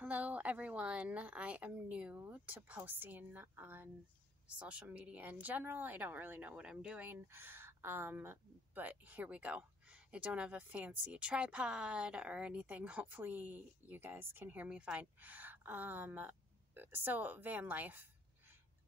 Hello, everyone. I am new to posting on social media in general. I don't really know what I'm doing, um, but here we go. I don't have a fancy tripod or anything. Hopefully, you guys can hear me fine. Um, so, van life.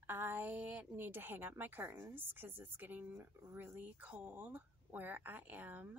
I need to hang up my curtains because it's getting really cold where I am.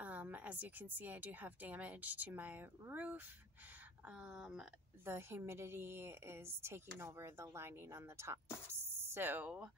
Um, as you can see, I do have damage to my roof. Um, the humidity is taking over the lining on the top. So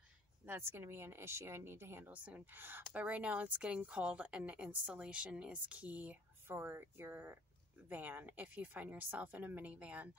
that's going to be an issue I need to handle soon. But right now it's getting cold and installation is key for your van. If you find yourself in a minivan,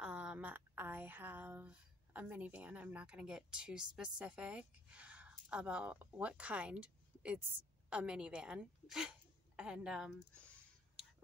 um, I have a minivan. I'm not going to get too specific about what kind. It's a minivan. and um,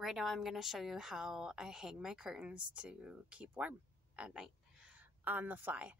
right now I'm going to show you how I hang my curtains to keep warm at night on the fly.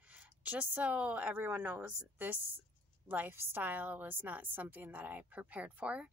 Just so everyone knows, this lifestyle was not something that I prepared for.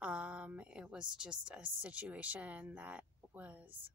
Um, it was just a situation that was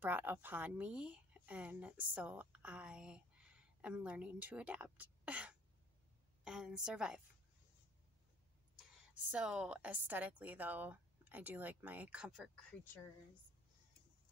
brought upon me, and so I am learning to adapt and survive. So, aesthetically, though, I do like my comfort creatures,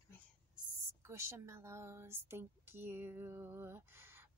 my squishamallows. Thank you.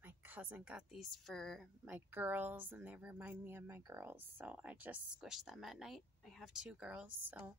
My cousin got these for my girls, and they remind me of my girls. So I just squish them at night. I have two girls, so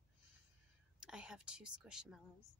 I have two squishamallows.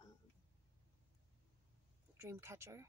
Um, dream catcher,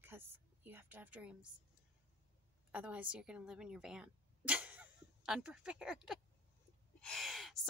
because you have to have dreams. Otherwise, you're going to live in your van unprepared.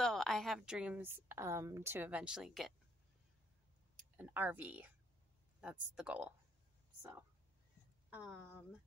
So I have dreams um, to eventually get an RV. That's the goal. So, um,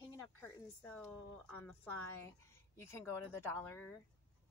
hanging up curtains though on the fly, you can go to the dollar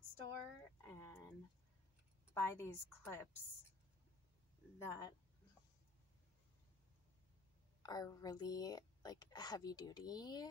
store and buy these clips that are really like heavy duty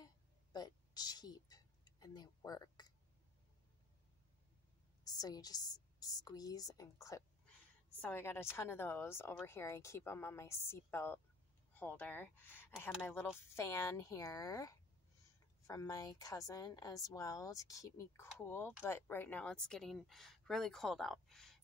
but cheap and they work. So you just squeeze and clip. So I got a ton of those over here. I keep them on my seatbelt holder. I have my little fan here from my cousin as well to keep me cool. But right now it's getting really cold out.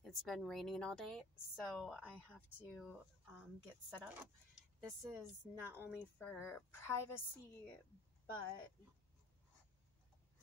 It's been raining all day, so I have to um, get set up. This is not only for privacy, but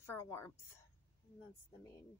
for warmth. And that's the main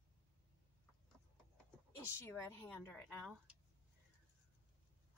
issue at hand right now.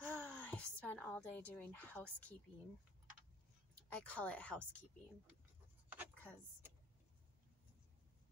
I've spent all day doing housekeeping. I call it housekeeping because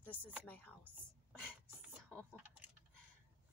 this is my house. so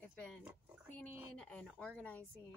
I've been cleaning and organizing.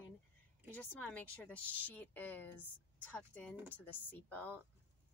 You just want to make sure the sheet is tucked into the seatbelt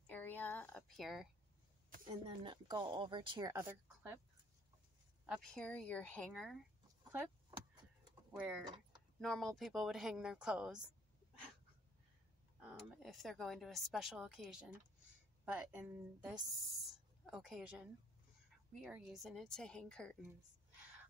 area up here. And then go over to your other clip. Up here, your hanger where normal people would hang their clothes um, if they're going to a special occasion. But in this occasion, we are using it to hang curtains.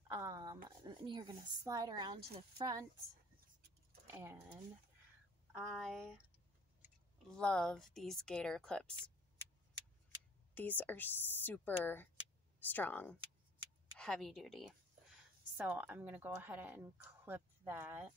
Um, and you're going to slide around to the front. And I love these gator clips. These are super strong, heavy duty. So I'm going to go ahead and clip that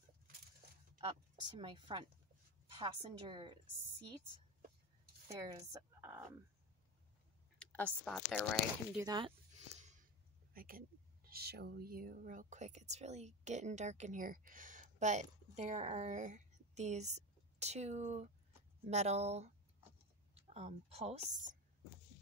up to my front passenger seat. There's um, a spot there where I can do that. I can show you real quick. It's really getting dark in here. But there are these two metal um, posts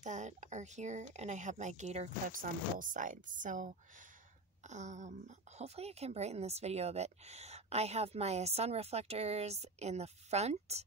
that are here and I have my gator clips on both sides. So um, hopefully I can brighten this video a bit. I have my sun reflectors in the front,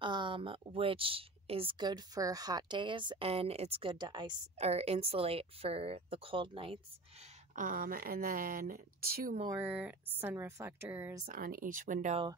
um, which is good for hot days and it's good to ice or insulate for the cold nights. Um, and then two more sun reflectors on each window.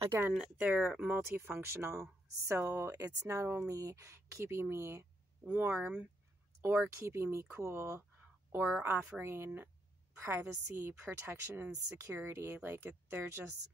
Again, they're multifunctional, so it's not only keeping me warm or keeping me cool or offering privacy, protection, and security. Like they're just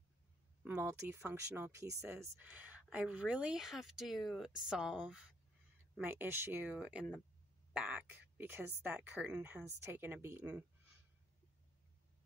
multifunctional pieces. I really have to solve my issue in the back because that curtain has taken a beating.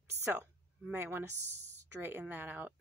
So, might want to straighten that out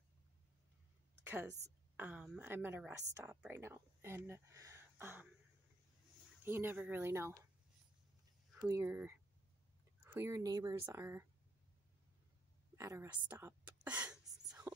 because um, I'm at a rest stop right now and um, you never really know who your who your neighbors are at a rest stop. so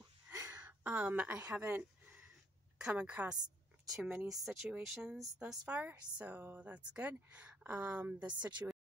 um, I haven't come across too many situations thus far, so that's good. Um, the situation